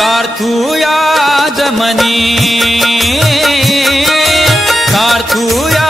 प्रार्थूया जमनी प्रार्थूया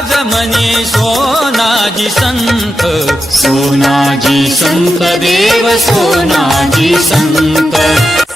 जमनी सोनाजी संत. सोनाजी संत देव सोनाजी संत.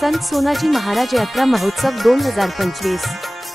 संत सोनाजी महाराज यात्रा महोत्सव दोन हजार पंचवीस.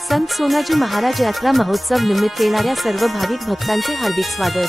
संत सोनाजी महाराज यात्रा महोत्सव निमित्त येणाऱ्या सर्व भाविक भक्तांचे हार्दिक स्वागत.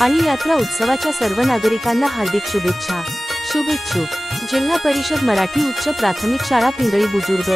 आणि यात्रा उत्सवाच्या सर्व नागरिकांना हार्दिक शुभेच्छा. शुभेच्छुक. जिल्हा परिषद मराठी उच्च प्राथमिक शाळा पिंगळी बुजुर्ग.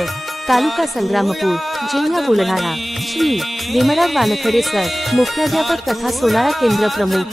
तालुका संग्रामपूर. जिल्हा बुलढाणा. श्री भीमराव वानखडे सर. मुख्याध्यापक तथा सोनाळा केंद्र प्रमुख.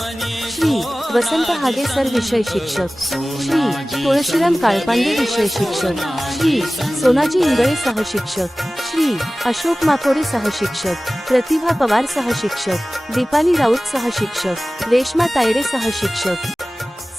श्री वसंत हागे सर विषय शिक्षक. श्री तुळशीराम काळपांडे विषय शिक्षक. श्री सोनाजी इंगळे सहशिक्षक श्री अशोक माकोडे सहशिक्षक प्रतिभा पवार सहशिक्षक दीपाली राऊत सहशिक्षक रेश्मा तायडे सहशिक्षक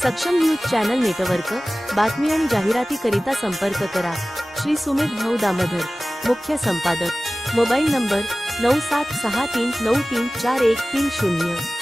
सक्षम न्यूज चॅनल नेटवर्क बातमी आणि जाहिराती करिता संपर्क करा. श्री सुमित भाऊ दामोदर मुख्य संपादक. मोबाईल नंबर नऊ सात सहा तीन नऊ तीन चार एक तीन शून्य.